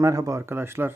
Merhaba arkadaşlar.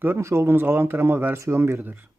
Görmüş olduğunuz alan tarama versiyon 1'dir.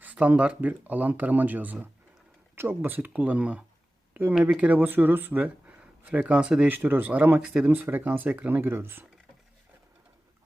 Standart bir alan tarama cihazı. Çok basit kullanımı. Düğmeye bir kere basıyoruz ve frekansı değiştiriyoruz. Aramak istediğimiz frekansı ekrana giriyoruz.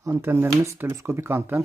Antenlerimiz teleskopik anten.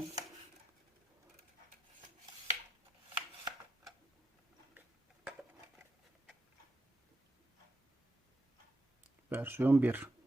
Versiyon 1.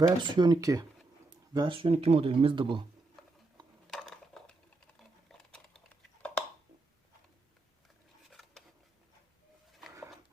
Versiyon 2. Versiyon 2 modelimiz de bu.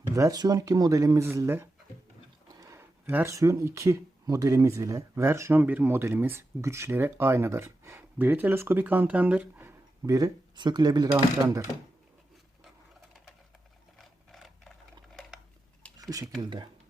Versiyon 2 modelimiz ile versiyon 2 modelimiz ile versiyon 1 modelimiz güçleri aynıdır. Biri teleskopik antendir, biri sökülebilir antendir. Şu şekilde.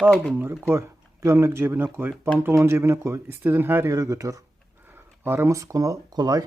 Al bunları koy. Gömlek cebine koy. Pantolon cebine koy. İstediğin her yere götür. Araması kola- kolay.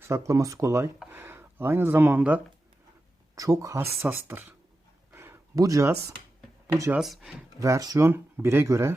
Saklaması kolay. Aynı zamanda çok hassastır. Bu cihaz bu cihaz versiyon 1'e göre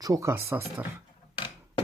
çok hassastır.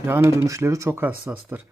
Yani dönüşleri çok hassastır.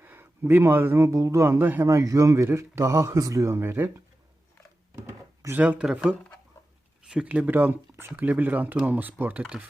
Bir malzeme bulduğu anda hemen yön verir. Daha hızlı yön verir. Güzel tarafı sökülebilir, sökülebilir anten olması portatif.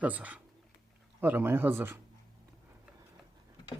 Hazır. Aramaya hazır.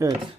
Evet.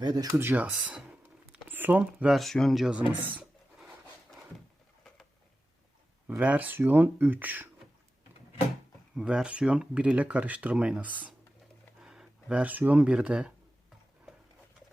Ve de şu cihaz. Son versiyon cihazımız. Versiyon 3. Versiyon 1 ile karıştırmayınız. Versiyon 1'de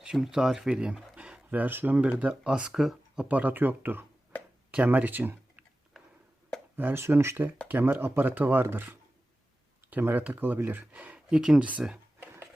Şimdi tarif edeyim. Versiyon 1'de askı aparatı yoktur. Kemer için. Versiyon 3'te kemer aparatı vardır. Kemere takılabilir. İkincisi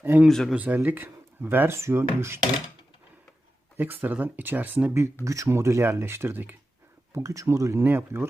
en güzel özellik versiyon 3'te ekstradan içerisine bir güç modülü yerleştirdik. Bu güç modülü ne yapıyor?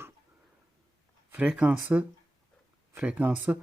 Frekansı frekansı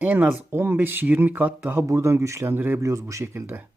en az 15-20 kat daha buradan güçlendirebiliyoruz bu şekilde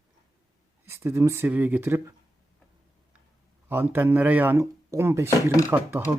istediğimiz seviyeye getirip antenlere yani 15-20 kat daha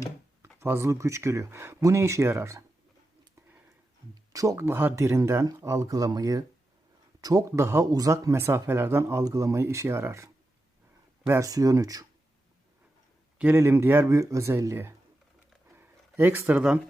fazla güç geliyor. Bu ne işe yarar? Çok daha derinden algılamayı, çok daha uzak mesafelerden algılamayı işe yarar. Versiyon 3. Gelelim diğer bir özelliğe. Ekstradan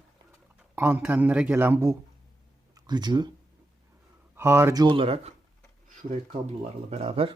antenlere gelen bu gücü harici olarak şuraya kablolarla beraber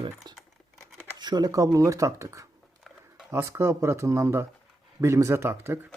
Evet. Şöyle kabloları taktık. Askı aparatından da belimize taktık.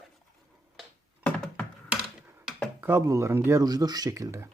Kabloların diğer ucu da şu şekilde.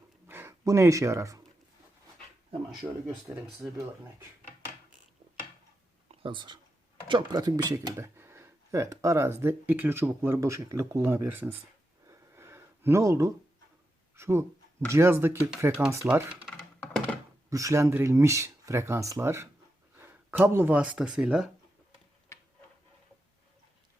Bu ne işe yarar? Hemen şöyle göstereyim size bir örnek. Hazır. Çok pratik bir şekilde. Evet arazide ikili çubukları bu şekilde kullanabilirsiniz. Ne oldu? Şu cihazdaki frekanslar güçlendirilmiş frekanslar kablo vasıtasıyla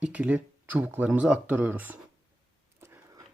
ikili çubuklarımıza aktarıyoruz.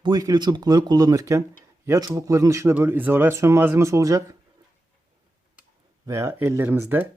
Bu ikili çubukları kullanırken ya çubukların dışında böyle izolasyon malzemesi olacak veya ellerimizde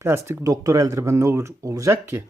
plastik doktor eldivenli olur, olacak ki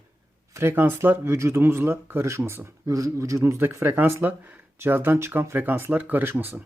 frekanslar vücudumuzla karışmasın. Vü- Vücudumuzdaki frekansla cihazdan çıkan frekanslar karışmasın.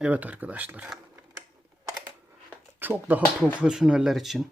Evet arkadaşlar. Çok daha profesyoneller için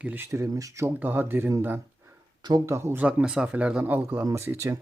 geliştirilmiş, çok daha derinden, çok daha uzak mesafelerden algılanması için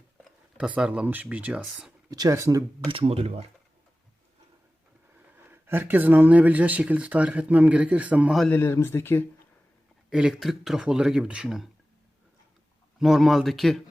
tasarlanmış bir cihaz. İçerisinde güç modülü var. Herkesin anlayabileceği şekilde tarif etmem gerekirse mahallelerimizdeki elektrik trafoları gibi düşünün. Normaldeki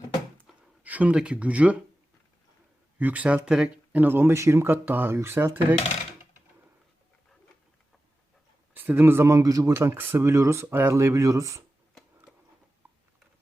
şundaki gücü yükselterek en az 15-20 kat daha yükselterek İstediğimiz zaman gücü buradan kısabiliyoruz, ayarlayabiliyoruz.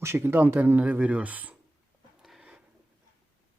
O şekilde antenlere veriyoruz.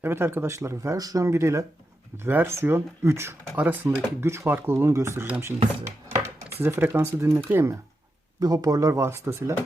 Evet arkadaşlar versiyon 1 ile versiyon 3 arasındaki güç farkı olduğunu göstereceğim şimdi size. Size frekansı dinleteyim mi? Bir hoparlör vasıtasıyla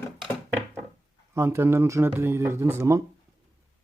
antenlerin ucuna değdirdiğiniz zaman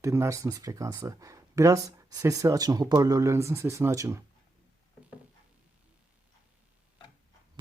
dinlersiniz frekansı. Biraz sesi açın. Hoparlörlerinizin sesini açın.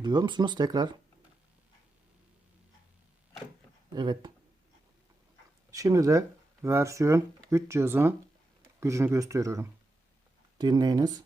Duyuyor musunuz tekrar? Evet. Şimdi de versiyon 3 cihazının gücünü gösteriyorum. Dinleyiniz.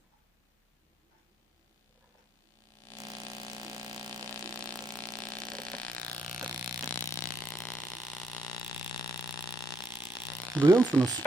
Duyuyor musunuz?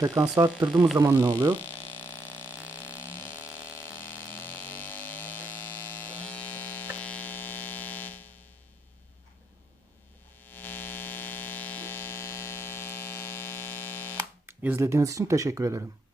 Frekansı arttırdığımız zaman ne oluyor? İzlediğiniz için teşekkür ederim.